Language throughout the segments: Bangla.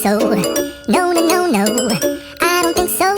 so. No, no, no, no. I don't think so.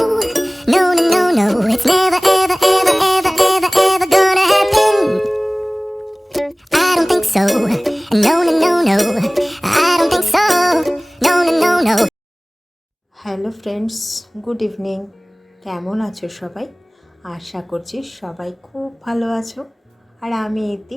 No, no, no, no. It's never, ever, ever, ever, ever, ever gonna happen. I don't think so. No, no, no, no. I don't think so. No, no, no, no. Hello friends good evening কেমন আছো সবাই আশা করছি সবাই খুব ভালো আছো আর আমি এতে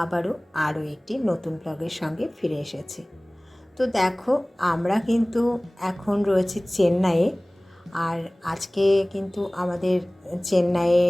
আবারও আরও একটি নতুন ব্লগের সঙ্গে ফিরে এসেছি তো দেখো, আমরা কিন্তু এখন রয়েছি চেন্নাইয়ে। আর আজকে কিন্তু আমাদের চেন্নাইয়ে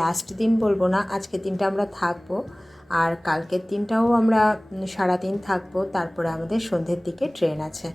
লাস্ট দিন বলব না আজকের দিনটা আমরা থাকব। আর কালকের দিনটাও আমরা সারাদিন থাকব, তারপরে আমাদের সন্ধ্যের দিকে ট্রেন আছে।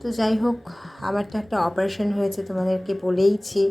তো যাই হোক, আমার তো একটা অপারেশন হয়েছে তোমাদেরকে বলেইছি।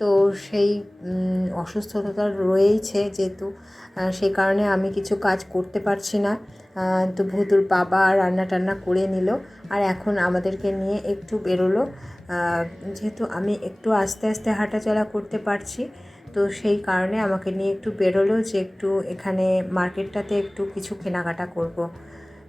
তো সেই অসুস্থতা রয়েইছে যেহেতু সেই কারণে আমি কিছু কাজ করতে পারছি না। তো ভুতুর বাবা রান্না টান্না করে নিল আর এখন আমাদেরকে নিয়ে একটু বেরোলো। যেহেতু আমি একটু আস্তে আস্তে হাঁটাচলা করতে পারছি, তো সেই কারণে আমাকে নিয়ে একটু বেরোলো যে একটু এখানে মার্কেটটাতে একটু কিছু কেনাকাটা করব।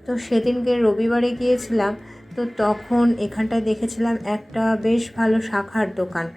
তো সেদিনকে রবিবারে গিয়েছিলাম, তো তখন এখানটায় দেখেছিলাম একটা বেশ ভালো শাখার দোকান।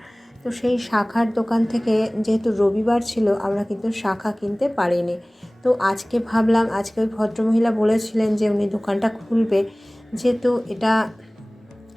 তো সেই শাখার দোকান থেকে যেহেতু রবিবার ছিল, আমরা কিন্তু শাখা কিনতে পারিনি। তো আজকে ভাবলাম, আজকে ওই ভদ্রমহিলা বলেছিলেন যে উনি দোকানটা খুলবে। যেহেতু এটা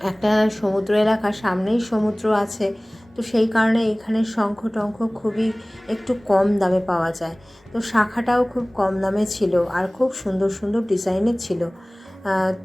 একটা সমুদ্র এলাকা, সামনেই সমুদ্র আছে, তো সেই কারণে এখানে শঙ্খ টঙ্খ খুবই একটু কম দামে পাওয়া যায়। তো শাখাটাও খুব কম দামে ছিল আর খুব সুন্দর সুন্দর ডিজাইনের ছিল।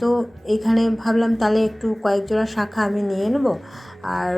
তো এখানে ভাবলাম তাহলে একটু কয়েক জোড়া শাখা আমি নিয়ে নেব, আর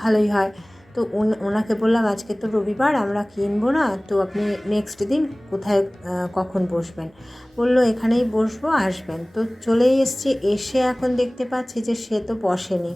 ভালোই হয়। তো ওন- ওনাকে বললাম, আজকে তো রবিবার, আমরা কিনবো না, তো আপনি নেক্সট দিন কোথায় কখন বসবেন? বলল, এখানেই বসবো, আসবেন। তো চলেই এসছি, এসে এখন দেখতে পাচ্ছি যে সে তো বসেনি।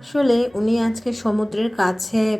আসলে উনি আজকে সমুদ্রের কাছে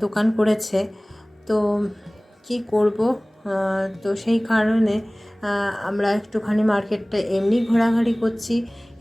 দোকান করেছে, তো কি করব? তো সেই কারণে আমরা একটুখানি মার্কেটটা এমনি ঘোরাঘুরি করছি।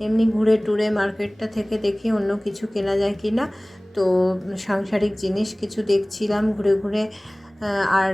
এমনি ঘুরে টুরে মার্কেটটা থেকে দেখি অন্য কিছু কেনা যায় কি না তো সাংসারিক জিনিস কিছু দেখছিলাম ঘুরে ঘুরে। আর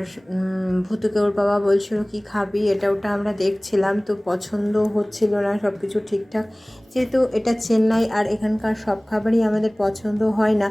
ভূতুকে ওর বাবা বলছিল, কি খাবি? এটা ওটা আমরা দেখছিলাম। তো পছন্দ হচ্ছিল না সব কিছু ঠিকঠাক। যেহেতু এটা চেন্নাই আর এখানকার সব খাবারই আমাদের পছন্দ হয় না।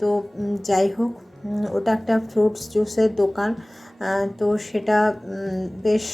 তো যাই হোক ওটা একটা ফ্রুটস জুসের দোকান। তো সেটা বেশ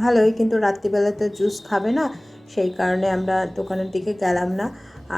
ভালোই। কিন্তু রাত্রিবেলা তো জুস খাবে না, সেই কারণে আমরা দোকানের দিকে গেলাম না।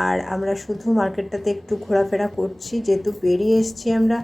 আর আমরা শুধু মার্কেটটাতে একটু ঘোরাফেরা করছি, যেহেতু বেরিয়ে এসেছি আমরা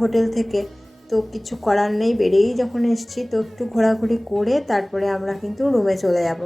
হোটেল থেকে। তো কিছু করার নেই, বেরিয়েই যখন এসেছি, তো একটু ঘোরাঘুরি করে তারপরে আমরা কিন্তু রুমে চলে যাব।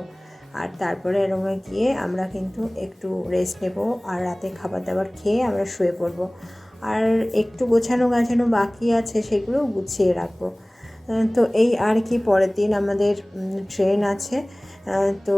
আর তারপরে রুমে গিয়ে আমরা কিন্তু একটু রেস্ট নেব, আর রাতে খাবার দাবার খেয়ে আমরা শুয়ে পড়ব। আর একটু গোছানো গাছানো বাকি আছে সেগুলো গুছিয়ে রাখব। তো এই আর কি পরের দিন আমাদের ট্রেন আছে। তো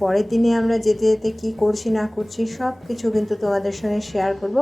পরের দিনে আমরা যেতে যেতে কী করছি না করছি সব কিছু কিন্তু তোমাদের সঙ্গে শেয়ার করব।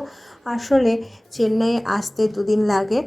আসলে চেন্নাই আসতে দুদিন লাগে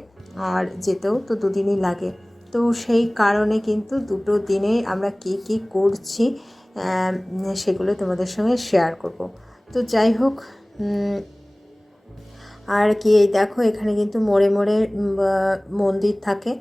আর যেতেও তো দুদিনই লাগে। তো সেই কারণে কিন্তু দুটো দিনে আমরা কি কি করছি সেগুলো তোমাদের সঙ্গে শেয়ার করব। তো যাই হোক আর কি এই দেখো এখানে কিন্তু মোড়ে মোড়ে মন্দির থাকে।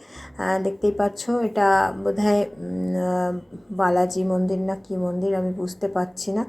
দেখতেই পাচ্ছ এটা উম, বালাজি মন্দির না কি মন্দির আমি বুঝতে পারছি না।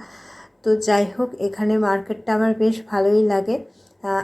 তো যাই হোক এখানে মার্কেটটা আমার বেশ ভালোই লাগে।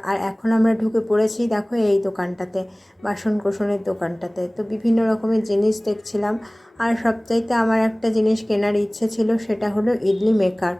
আর এখন আমরা ঢুকে পড়েছি দেখো এই দোকানটাতে বাসন কোসনের দোকানটাতে। তো বিভিন্ন রকমের জিনিস দেখছিলাম। আর সবচাইতে আমার একটা জিনিস কেনার ইচ্ছে ছিল সেটা হলো ইডলি মেকার।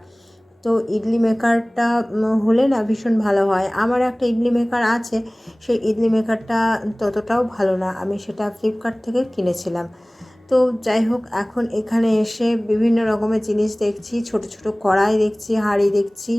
তো ইডলি মেকারটা হলে না ভীষণ ভালো হয়। আমার একটা ইডলি মেকার আছে, সেই ইডলি মেকারটা ততটাও ভালো না। আমি সেটা ফ্লিপকার্ট থেকে কিনেছিলাম। তো যাই হোক, এখন এখানে এসে বিভিন্ন রকমের জিনিস দেখছি, ছোট ছোট কড়াই দেখছি, হাঁড়ি দেখছি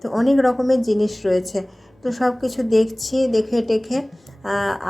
তো অনেক রকমের জিনিস রয়েছে। তো সব কিছু দেখছি, দেখে টেখে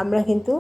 আমরা কিন্তু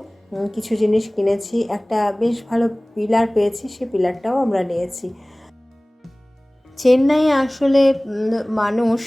কিছু জিনিস কিনেছি। একটা বেশ ভালো পিলার পেয়েছি সেই পিলারটাও আমরা নিয়েছি। চেন্নাই আসলে মানুষ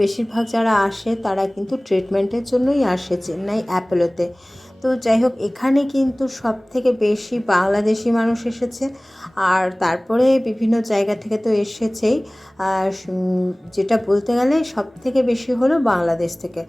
বেশিরভাগ যারা আসে তারা কিন্তু ট্রিটমেন্টের জন্যই আসে চেন্নাই অ্যাপোলোতে। তো যাই হোক এখানে কিন্তু সব থেকে বেশি বাংলাদেশি মানুষ এসেছে। আর তারপরে বিভিন্ন জায়গা থেকে তো এসেছেই। যেটা বলতে গেলে সব থেকে বেশি হলো বাংলাদেশ থেকে।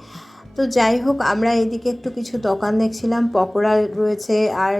তো যাই হোক, আমরা এদিকে একটু কিছু দোকান দেখছিলাম, পকোড়া রয়েছে আর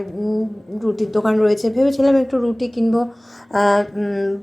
রুটির দোকান রয়েছে। ভেবেছিলাম একটু রুটি কিনবো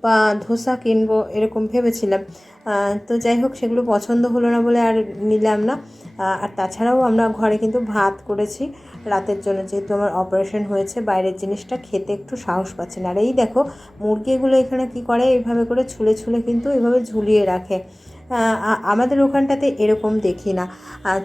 বা ধোসা কিনবো, এরকম ভেবেছিলাম। তো যাই হোক, সেগুলো পছন্দ হলো না বলে আর নিলাম না। আর তাছাড়াও আমরা ঘরে কিন্তু ভাত করেছি রাতের জন্য, যেহেতু আমার অপারেশন হয়েছে, বাইরের জিনিসটা খেতে একটু সাহস পাচ্ছে না। আর এই দেখো, মুরগিগুলো এখানে কি করে, এইভাবে করে ছুলে ছুলে কিন্তু এভাবে ঝুলিয়ে রাখে। আমাদের ওখানটাতে এরকম দেখি না।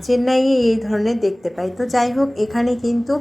চেন্নাইয়ে এই ধরনের দেখতে পাই। তো যাই হোক, এখানে কিন্তু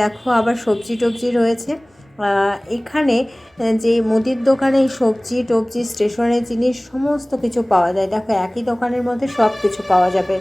দেখো আবার সবজি টবজি রয়েছে এখানে যে মুদির দোকানে সবজি টবজি স্টেশনের জিনিস, সমস্ত কিছু পাওয়া যায়। দেখো একই দোকানের মধ্যে সব কিছু পাওয়া যাবে।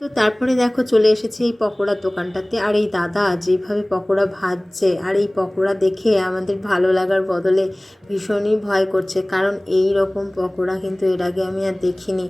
তো তারপরে দেখো চলে এসেছি এই পকোড়ার দোকানটাতে। আর এই দাদা যেভাবে পকোড়া ভাজছে আর এই পকোড়া দেখে আমাদের ভালো লাগার বদলে ভীষণই ভয় করছে। কারণ এই রকম পকোড়া কিন্তু এর আগে আমি আর দেখিনি।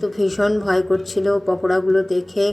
তো ভীষণ ভয় করছিল পকোড়াগুলো দেখে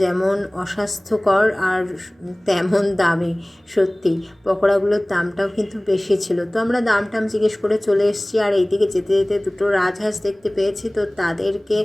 যেমন অস্বাস্থ্যকর আর তেমন দামি, সত্যি। পকোড়াগুলোর দামটাও কিন্তু বেশি ছিল। তো আমরা দাম টাম জিজ্ঞেস করে চলে এসেছি আর এইদিকে যেতে যেতে দুটো রাজহাঁস দেখতে পেয়েছি। তো তাদেরকে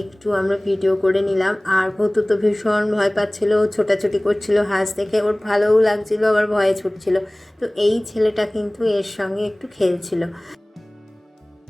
একটু আমরা ভিডিও করে নিলাম। আর ভূতু তো ভীষণ ভয় পাচ্ছিল ছোটাছুটি করছিল, হাঁস দেখে ওর ভালোও লাগছিল, আবার ভয়ে ছুটছিল। তো এই ছেলেটা কিন্তু এর সঙ্গে একটু খেলছিল।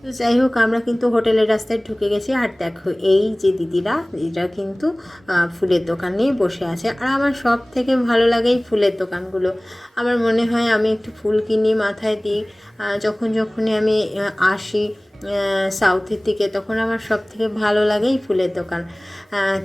তো যাই হোক, আমরা কিন্তু হোটেলের রাস্তায় ঢুকে গেছি। আর দেখো, এই যে দিদিরা এরা কিন্তু ফুলের দোকান নিয়ে বসে আছে। আর আমার সব থেকে ভালো লাগে এই ফুলের দোকানগুলো। আমার মনে হয় আমি একটু ফুল কিনি মাথায় দিই। যখন যখনই আমি আসি সাউথের দিকে, তখন আমার সব থেকে ভালো লাগে এই ফুলের দোকান।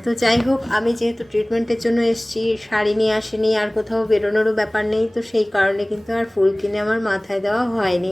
তো যাই হোক, আমি যেহেতু ট্রিটমেন্টের জন্য এসেছি, শাড়ি নিয়ে আসিনি, আর কোথাও বেরোনোরও ব্যাপার নেই, তো সেই কারণে কিন্তু আর ফুল কিনে আমার মাথায় দেওয়া হয়নি।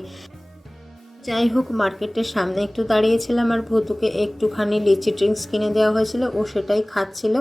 যাই হোক, মার্কেটের সামনে একটু দাঁড়িয়েছিলাম আর ভুতুকে একটুখানি লিচি ড্রিঙ্কস কিনে দেওয়া হয়েছিল, ও সেটাই খাচ্ছিল।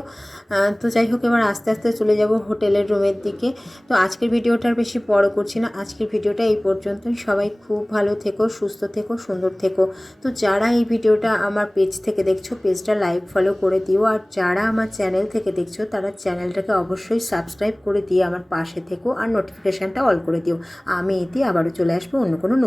তো যাই হোক, এবার আস্তে আস্তে চলে যাব হোটেলের রুমের দিকে। তো আজকের ভিডিওটা আর বেশি বড় করছি না, আজকের ভিডিওটা এই পর্যন্তই। সবাই খুব ভালো থেকো, সুস্থ থেকো, সুন্দর থেকো। তো যারা এই ভিডিওটা আমার পেজ থেকে দেখছ, পেজটা লাইক, ফলো করে দিও। আর যারা আমার চ্যানেল থেকে দেখছ, তারা চ্যানেলটাকে অবশ্যই সাবস্ক্রাইব করে দিয়ে আমার পাশে থেকো আর নোটিফিকেশানটা অল করে দিও। আমি এতে আবারও চলে আসব অন্য কোনো নতুন